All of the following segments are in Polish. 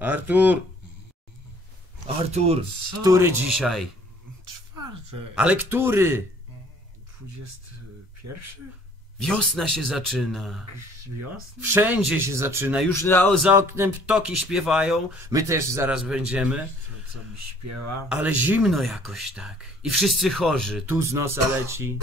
Artur! Artur, Co? który dzisiaj? Czwartek. Ale który? Dwudziesty pierwszy? Wiosna się zaczyna. Wiosny? Wszędzie się zaczyna. Już za, za oknem ptoki śpiewają. My też zaraz będziemy. Co, co mi śpiewa? Ale zimno jakoś tak. I wszyscy chorzy. Tu z nosa leci,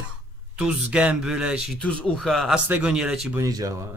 tu z gęby leci, tu z ucha, a z tego nie leci, bo nie działa.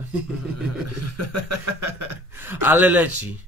Ale leci.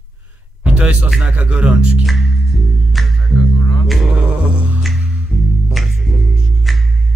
I to jest oznaka gorączki. Taka gorączka. Bardzo gorączka.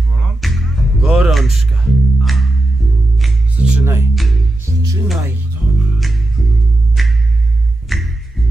Bolączka? Gorączka. Zaczynaj. Zaczynaj.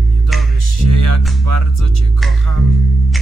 Nie dowiesz się jak bardzo cię kocham.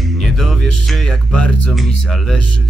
Nie dowiesz się, jak bardzo mi zależy.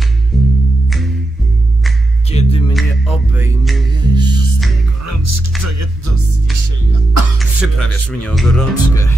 Kiedy mnie obejmujesz, Z tej gorączki to jedno zniesienia. Przyprawiasz mnie o gorączkę.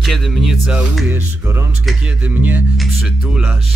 Kiedy mnie całujesz, gorączkę, kiedy mnie przytulasz.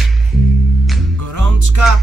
Gorączka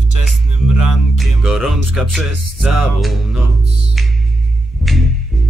wczesnym rankiem. Gorączka przez całą noc.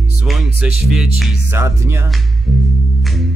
Słońce świeci za dnia,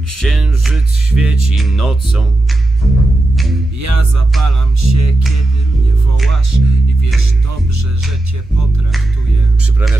księżyc świeci nocą. Ja zapalam się, kiedy mnie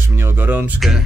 Mnie o gorączkę.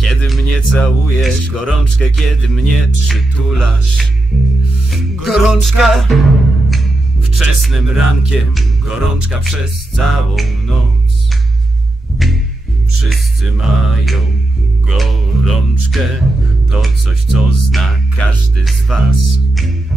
Kiedy mnie całujesz, gorączkę, kiedy mnie przytulasz. Gorączka wczesnym rankiem, gorączka przez całą noc. Wszyscy mają gorączkę, to coś, co zna każdy z was.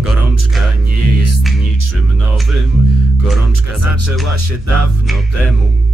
Gorączka nie jest niczym nowym, gorączka zaczęła się dawno temu.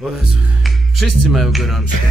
O Jezu. Wszyscy mają gorączkę.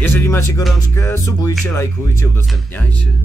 Jeżeli macie gorączkę, subujcie, lajkujcie, udostępniajcie.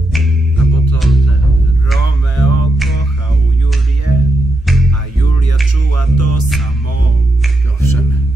No bo to ten Romeo kochał Julię, a Julia czuła to samo. Owszem.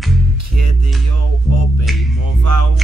Kiedy ją obejmował,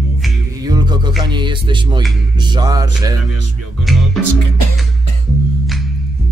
mówił Julko, kochanie, jesteś moim żarem. Zamiast miał gorączkę.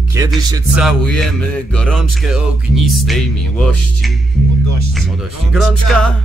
Kiedy się całujemy, gorączkę ognistej miłości. Młodości. Młodości. Gorączka,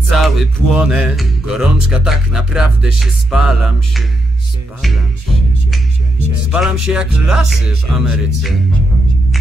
cały płonę. Gorączka, tak naprawdę się spalam się. Spalam się. Spalam się jak lasy w Ameryce.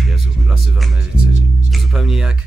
Jezu, lasy w Ameryce. To zupełnie jak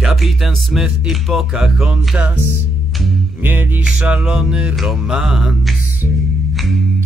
kapitan Smith i Pocahontas mieli szalony romans.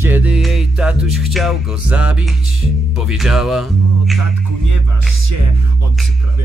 Kiedy jej tatuś chciał go zabić, powiedziała O tatku, nie waż się,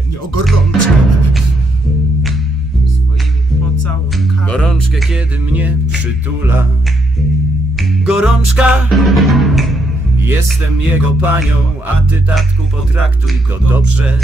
gorączkę. Swoimi pocałunkami. Gorączkę, kiedy mnie przytula. Gorączka! Jestem jego panią, a ty, tatku, potraktuj go dobrze.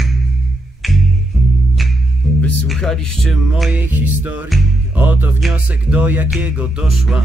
Wysłuchaliście mojej historii, oto wniosek, do jakiego doszłam.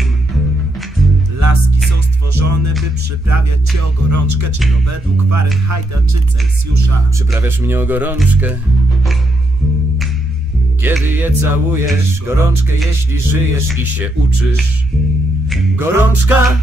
Laski są stworzone, by przyprawiać cię o gorączkę, czy to według Fahrenheita, czy Celsjusza. Przyprawiasz mnie o gorączkę. Kiedy je całujesz, gorączkę, jeśli żyjesz i się uczysz. Gorączka,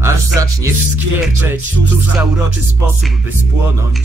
aż zaczniesz skwierczeć. Cóż za uroczy sposób, by spłonąć.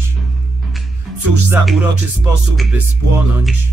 Cóż za uroczy sposób, by spłonąć.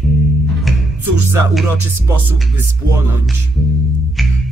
Cóż za uroczy sposób, by spłonąć.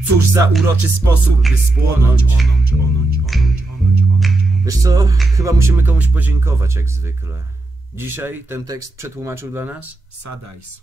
Cóż za uroczy sposób, by spłonąć. Onąć, onąć, onąć, onąć, onąć, onąć. Wiesz co? Chyba musimy komuś podziękować jak zwykle. Dzisiaj ten tekst przetłumaczył dla nas Sadajs.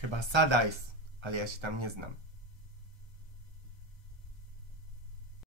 Chyba Sadajs, ale ja się tam nie znam.